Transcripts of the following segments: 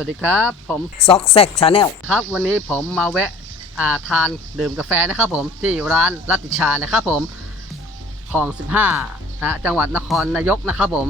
วัสดีครับ ผมซอกแซกชาแนลครับ วันนี้ผมมาแวะอ่าทานดื่มกาแฟนะครับผมที่ร้านรัตติชานะครับผมของ 15นะจังหวัดนครนายกนะครับผม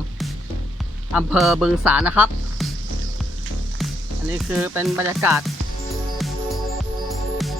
อำเภอบึงสารนะครับ อันนี้คือเป็นบรรยากาศ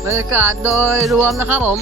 บรรยากาศโดยรวมนะครับผม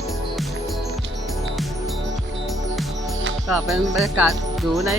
ก็เป็นบรรยากาศอยู่ใน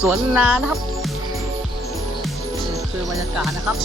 สวนนานะครับนี่ คือบรรยากาศนะครับ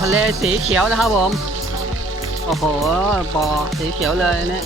ทะเลสีเขียวนะครับผม โอ้โหบ่อสีเขียวเลยเนี่ย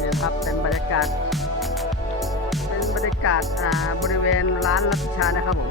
นี่ครับเป็นบรรยากาศ เป็นบรรยากาศอ่าบริเวณร้านรัชชานะครับผม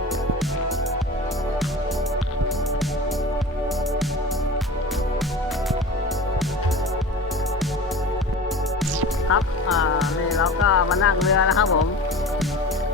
ครับ อ่า นี่เราก็มานั่งเรือนะครับผม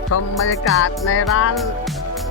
ชมบรรยากาศในร้าน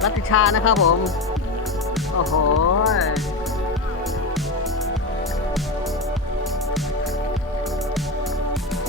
รัติชานะครับผม โอ้โห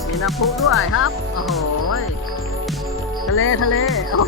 มีน้ำพุด้วยครับ โอ้โหทะเลทะเล โอ้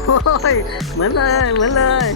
ย เหมือนเลย เหมือนเลย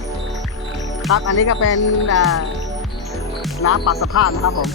ครับอันนี้ก็เป็นน้ำปักสะพานนะครับผม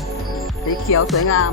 สีเขียวสวยงาม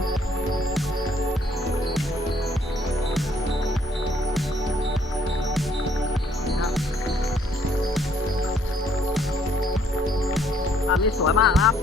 นี้สวยมากครับ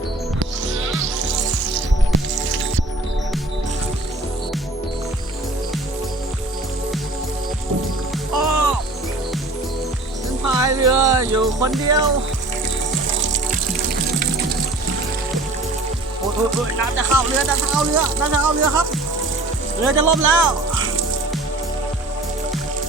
โอ้ฉันพายเรืออยู่คนเดียวโอ้ยโอ้ยโอ้ยน้ำจะเข้าเรือน้ำจะเข้าเรือน้ำจะเข้าเรือครับ เรือจะล่มแล้ว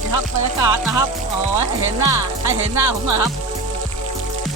นี่ครับบรรยากาศนะครับ อ๋อให้เห็นหน้า ให้เห็นหน้าผมหน่อยครับ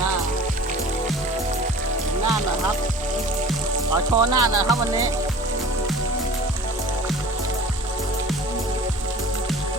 อ่า ห็นหน้าหน่อยครับขอโชว์หน้าหน่อยครับวันนี้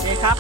นี่ครับ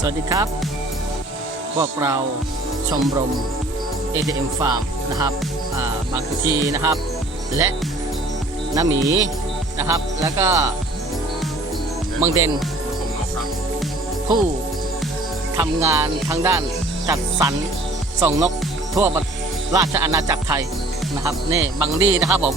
สวัสดีครับ พวกเราชมรม ATM Farm นะครับบางทีนะครับ และน้าหมีนะครับ แล้วก็บังเดนผู้ทำงานทางด้านจัดสรรส่งนกทั่วระราชอาณาจักรไทยนะครับนี่บังดี้นะครับผม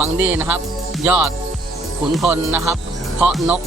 บังดี้นะครับ ยอดขุนพลนะครับ เพาะนก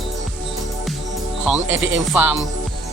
ของ ATM Farm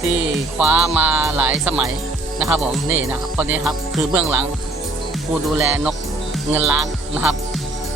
ที่คว้ามาหลายสมัยนะครับผมนี่นะครับคนนี้ครับคือเบื้องหลังผู้ดูแลนกเงินล้านนะครับ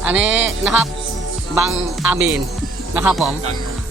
อันนี้นะครับบังอาบีนนะครับผม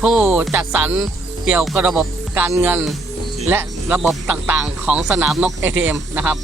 ผู้จัดสรรเกี่ยวกับระบบการเงินและระบบต่างๆของสนามนก ATM นะครับ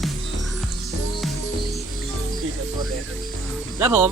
และผม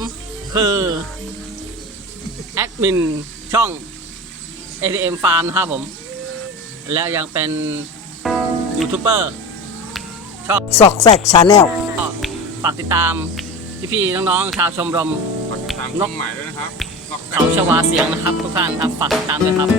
คือแอดมินช่อง ATM Farm นะครับผม แล้วยังเป็นยูทูบเบอร์ชอบซอกแซกชาแนลก็ฝากติดตามพี่ๆน้องๆชาวชมรมฝากติดตามช่องใหม่ด้วยนะครับนอกจากเขาชวาเสียงนะครับ ทุกท่านครับฝากติดตามด้วยครับ